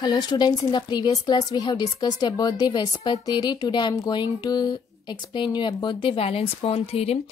Hello students, in the previous class we have discussed about the VSEPR theory. Today I am going to explain you about the valence bond theory.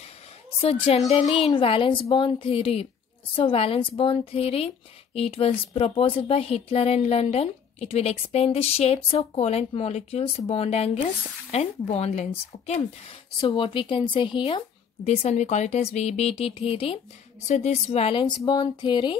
So generally in valence bond theory, so valence bond theory, it was proposed by Heitler and London. It will explain the shapes of covalent molecules, bond angles and bond lengths. Okay. So what we can say here, this one we call it as VBT theory. So this valence bond theory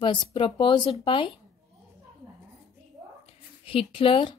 was proposed by Heitler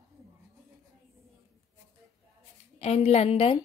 and London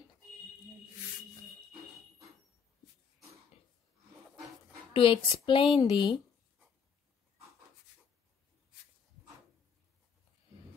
to explain the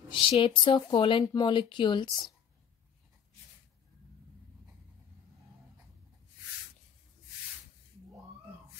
shapes of covalent molecules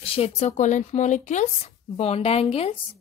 shapes of covalent molecules bond angles.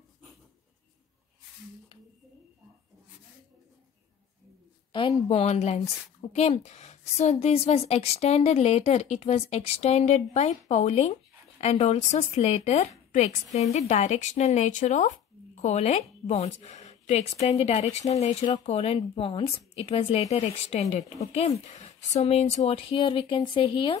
And bond lengths. Okay. So this was extended later. It was extended by pauling and also slater to explain the directional nature of covalent bonds. To explain the directional nature of covalent bonds it was later extended. Okay. So means what here we can say here?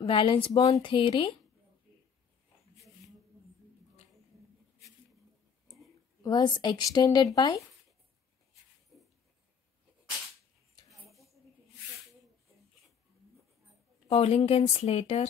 Valence bond theory was extended by Pauling and Slater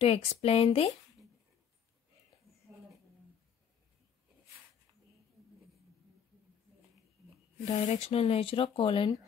to explain the directional nature of covalent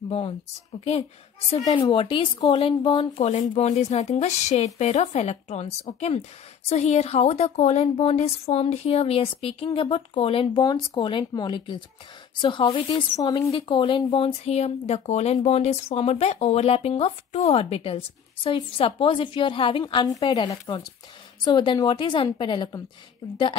bonds okay? So then what is covalent bond? Covalent bond is nothing but shared pair of electrons okay? So here how the covalent bond is formed here? We are speaking about covalent bonds covalent molecules. So how it is forming the covalent bonds here? The covalent bond is formed by overlapping of two orbitals. So if suppose if you are having unpaired electrons. So then what is unpaired electron? If the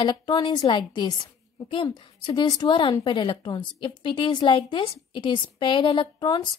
electron is like this okay? So these two are unpaired electrons. If it is like this it is paired electrons.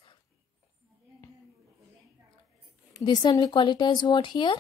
This one we call it as what here?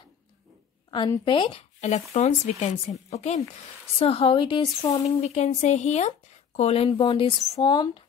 Unpaired electrons we can say. Okay? So how it is forming we can say here? Covalent bond is formed.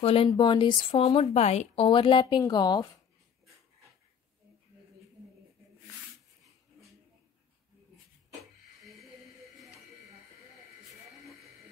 Covalent bond is formed by overlapping of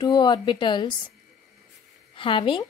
two orbitals having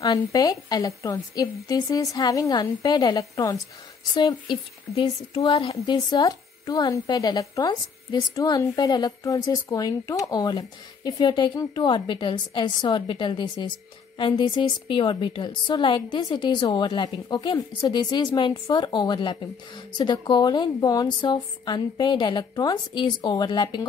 unpaired electrons. If this is having unpaired electrons so if these two are these are two unpaired electrons these two unpaired electrons is going to overlap if you are taking two orbitals s orbital this is and this is p orbital so like this it is overlapping. Okay? So this is meant for overlapping. So the covalent bonds of unpaired electrons is overlapping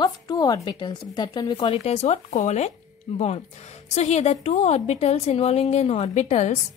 of two orbitals. That one we call it as what? Covalent bond. So here the two orbitals involving in orbitals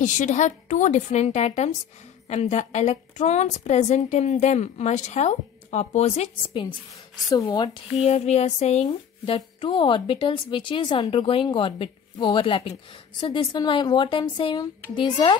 it should have two different atoms and the electrons present in them must have opposite spins. So what here we are saying? The two orbitals which is undergoing orbit overlapping. So this one what i'm saying these are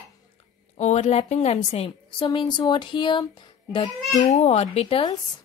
overlapping i'm saying. So means what here? The two orbitals.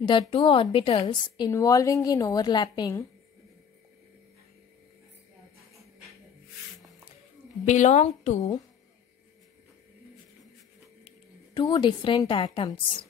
The two orbitals involving in overlapping belong to two different atoms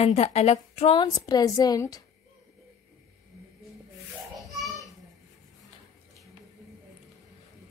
and the electrons present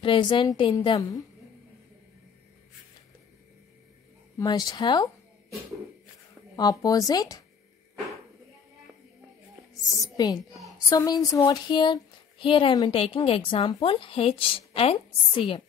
present in them must have opposite spin. So means what here? Here i am taking example h and cl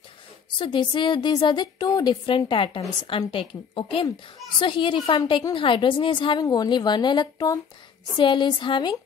so this is these are the two different atoms i'm taking okay? So here if i'm taking hydrogen is having only one electron cl is having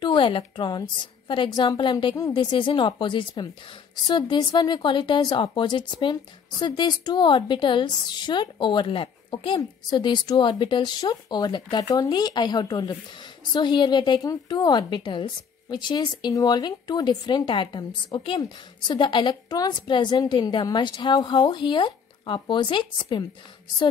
two electrons. For example i'm taking this is in opposite spin. So this one we call it as opposite spin. So these two orbitals should overlap okay? So these two orbitals should overlap. That only i have told you. So here we are taking two orbitals which is involving two different atoms okay? So the electrons present in them must have how here? Opposite spin. So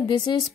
this is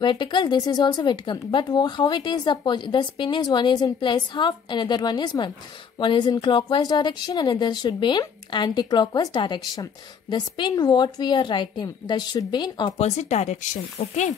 vertical this is also vertical. But how it is the the spin is one is in place half another one is one. One is in clockwise direction another should be in anti-clockwise direction. The spin what we are writing that should be in opposite direction okay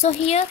so here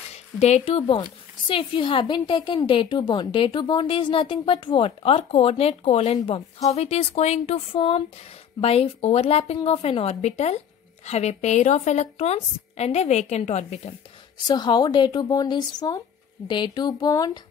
dative bond so if you have been taken day 2 bond dative bond is nothing but what or coordinate covalent bond how it is going to form by overlapping of an orbital have a pair of electrons and a vacant orbital. So how dative bond is formed? Dative bond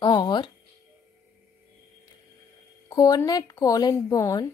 or coordinate covalent bond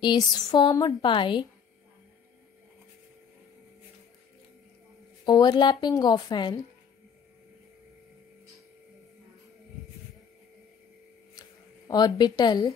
is formed by overlapping of an orbital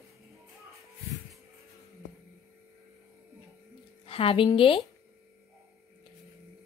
having a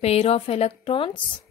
pair of electrons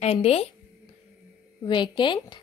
and a vacant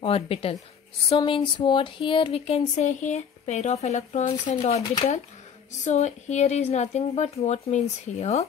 orbital. So means what here we can say here pair of electrons and orbital. So here is nothing but what means here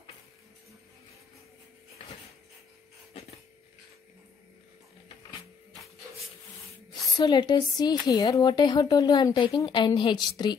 So let us see here what I have told you I am taking NH3.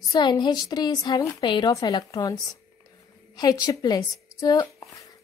So NH3 is having pair of electrons H plus. So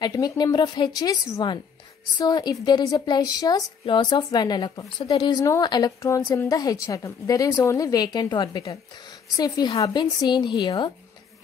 atomic number of H is 1. So if there is a charge loss of one electron. So there is no electrons in the H atom. There is only vacant orbital. So if you have been seen here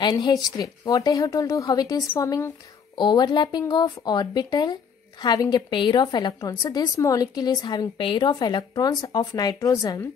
NH3 what I have told you how it is forming overlapping of orbital having a pair of electrons. So this molecule is having pair of electrons of nitrogen.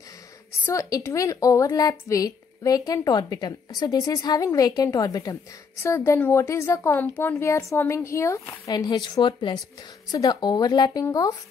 So it will overlap with vacant orbital. So this is having vacant orbital. So then what is the compound we are forming here? NH4 plus. So the overlapping of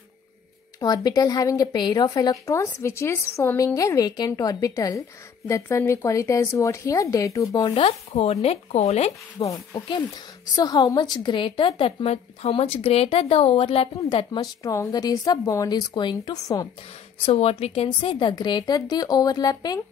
orbital having a pair of electrons which is forming a vacant orbital that one we call it as what here dative bond or coordinate covalent bond okay so how much greater that much how much greater the overlapping that much stronger is the bond is going to form so what we can say the greater the overlapping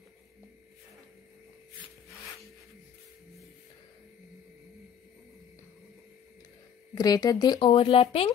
greater the overlapping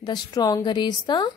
the stronger is the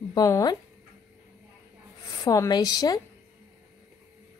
bond formation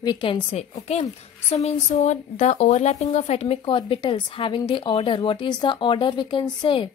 we can say okay? So means what? The overlapping of atomic orbitals having the order. What is the order we can say?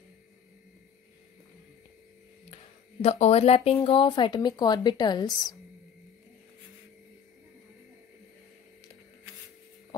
The overlapping of atomic orbitals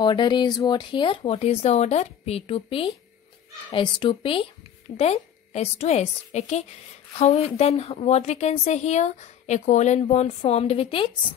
order is what here? What is the order? P2p s2p then s to s. Okay. How then what we can say here? A covalent bond formed with its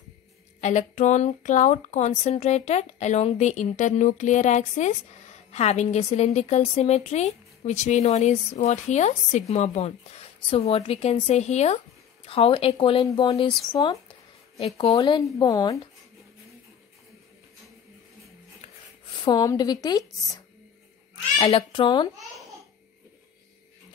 electron cloud concentrated along the internuclear axis having a cylindrical symmetry which we know is what here? Sigma bond. So what we can say here? How a covalent bond is formed? A covalent bond formed with its electron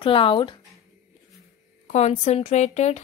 cloud concentrated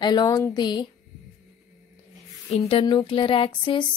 along the internuclear axis.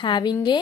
Having a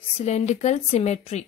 cylindrical symmetry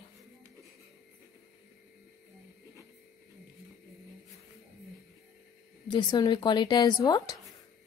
this one we call it as what?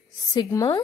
Sigma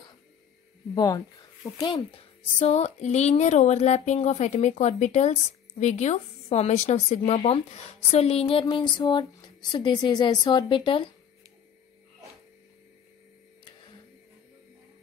bond. Okay? So linear overlapping of atomic orbitals we give formation of sigma bond so linear means what? So this is s orbital.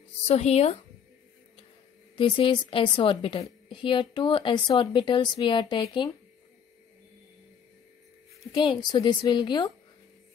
So here this is s orbital. Here two s orbitals we are taking. Okay? So this will give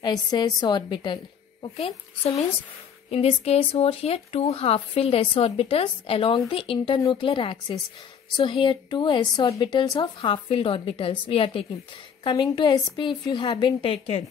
ss orbital okay so means in this case what here two half filled s orbitals along the internuclear axis. So here two s orbitals of half filled orbitals we are taking. Coming to sp if you have been taken.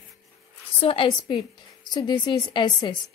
So sp so this is ss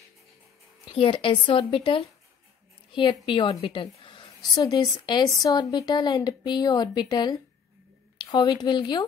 here s orbital here p orbital. So this s orbital and p orbital how it will give?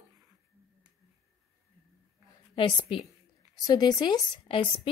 Sp so this is sp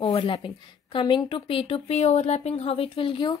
overlapping. Coming to p to p overlapping how it will give?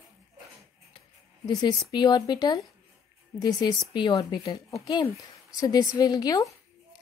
This is p orbital. This is p orbital. Okay? So this will give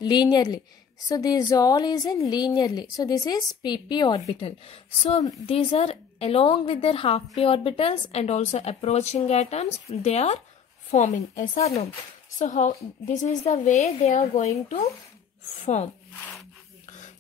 linearly. So this all is in linearly. So this is pp orbital. So these are along with their half p orbitals and also approaching atoms they are forming. Yes or no so how this is the way they are going to form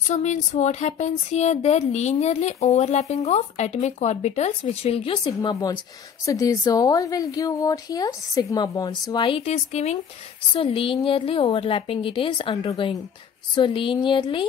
so means what happens here? They're linearly overlapping of atomic orbitals which will give sigma bonds. So these all will give what here? Sigma bonds. Why it is giving? So linearly overlapping it is undergoing. So linearly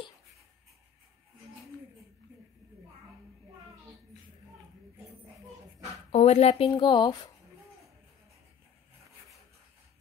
overlapping of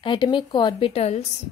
atomic orbitals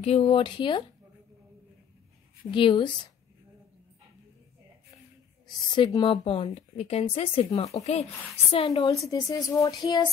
give what here? Gives sigma bond. We can say sigma okay? So and also this is what here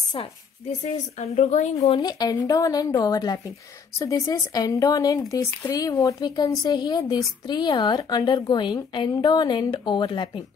this is undergoing only end on and overlapping. So this is end on and these three what we can say here these three are undergoing end on and overlapping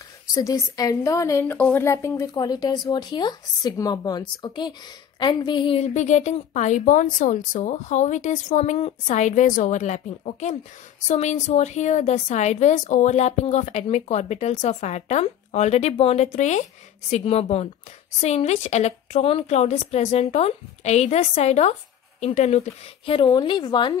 so this end on end overlapping we call it as what here? Sigma bonds okay? And we will be getting pi bonds also. How it is forming? Sideways overlapping okay? So means what here? The sideways overlapping of atomic orbitals of atom already bonded through a sigma bond. So in which electron cloud is present on? Either side of internuclear. Here only one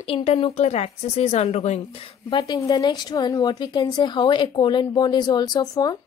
internuclear axis is undergoing. But in the next one what we can say how a covalent bond is also formed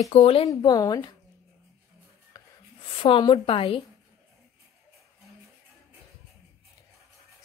a covalent bond formed by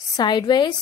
sideways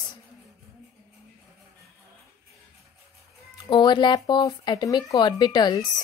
overlap of atomic orbitals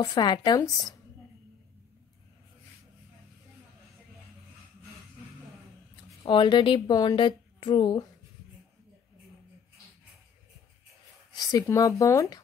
of atoms already bonded through sigma bond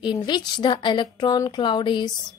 in which the electron cloud is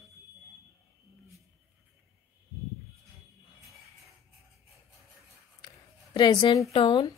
present on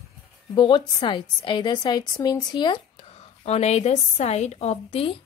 both sides. Either sides means here on either side of the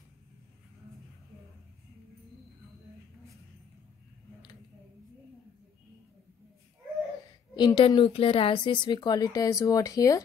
internuclear axis we call it as what here?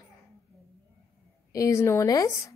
Is known as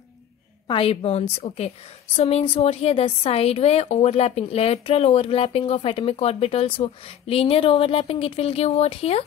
pi bonds okay. So means what here? The sideway overlapping lateral overlapping of atomic orbitals so linear overlapping it will give what here?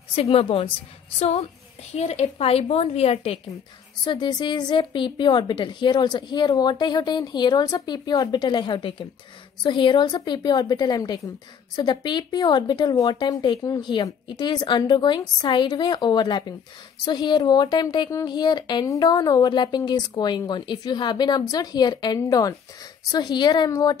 Sigma bonds. So here a pi bond we are taking so this is a pp orbital. Here also here what i have taken here also pp orbital i have taken. So here also pp orbital i'm taking. So the pp orbital what i'm taking here it is undergoing sideway overlapping. So here what i'm taking here end on overlapping is going on. If you have been observed here end on. So here i'm what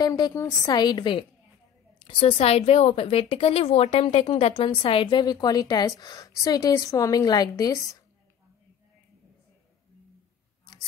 i'm taking sideway. So sideway open vertically what i'm taking that one sideway we call it as. So it is forming like this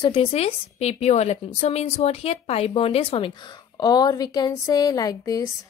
so this is pp overlapping so means what here? Pi bond is forming. Or we can say like this.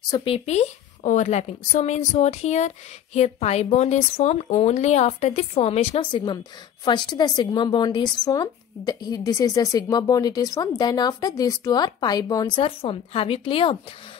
So pp overlapping. So means what here? Here pi bond is formed only after the formation of sigma. First the sigma bond is formed. This is the sigma bond it is formed. Then after these two are pi bonds are formed. Have you clear?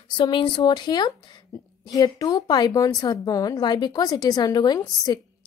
So means what here here two pi bonds are bond why? Because it is undergoing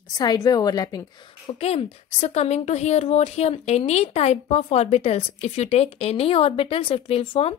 sideway overlapping. Okay. So coming to here what here? Any type of orbitals. If you take any orbitals it will form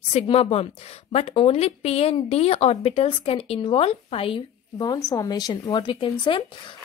sigma bond. But only p and d orbitals can involve pi bond formation. What we can say?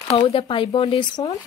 How the pi bond is formed?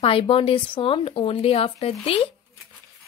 Pi bond is formed only after the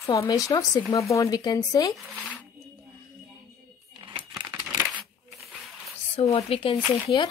formation of sigma bond we can say so what we can say here?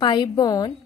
Pi bond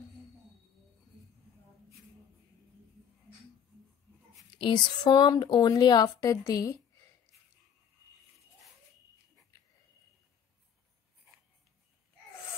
is formed only after the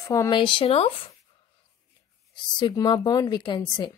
formation of sigma bond we can say.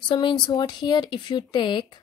So means what here? If you take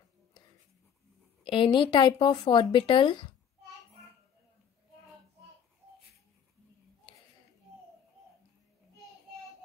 any type of orbital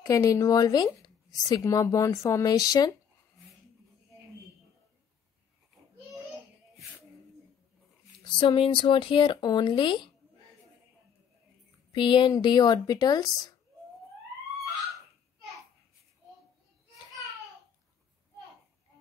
can involve in sigma bond formation. So means what here? Only p and d orbitals.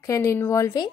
can involve in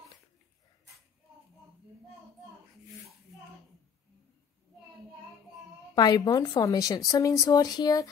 pi bond formation. So means what here?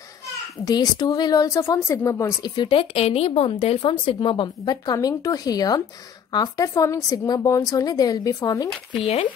These two will also form sigma bonds. If you take any bond they'll form sigma bond. But coming to here after forming sigma bonds only they will be forming p and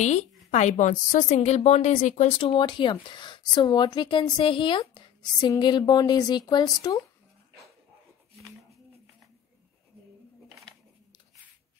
d pi bonds so single bond is equals to what here? So what we can say here? Single bond is equals to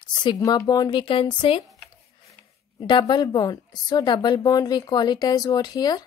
sigma bond we can say double bond. So double bond we call it as what here?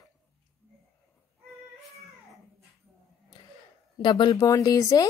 Double bond is a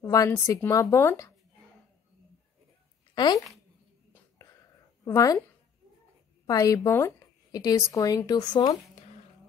one sigma bond and one pi bond. It is going to form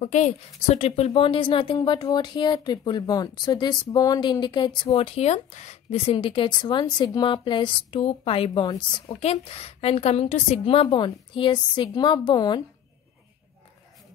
okay so triple bond is nothing but what here? Triple bond. So this bond indicates what here? This indicates one sigma plus two pi bonds. Okay and coming to sigma bond here sigma bond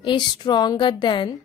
is stronger than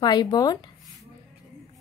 pi bond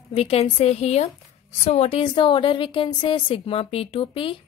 we can say here. So what is the order we can say? Sigma p2p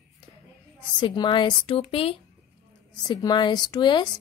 sigma s2p sigma is 2s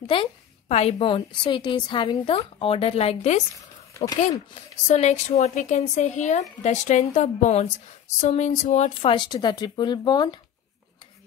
then pi bond. So it is having the order like this. Okay. So next what we can say here? The strength of bonds. So means what? First the triple bond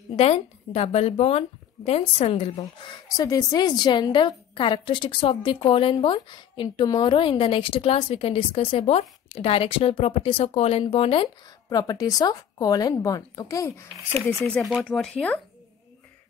then double bond then single bond. So this is general characteristics of the covalent bond. In tomorrow in the next class we can discuss about directional properties of covalent bond and properties of covalent bond. Okay. So this is about what here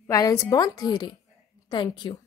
valence bond theory. Thank you.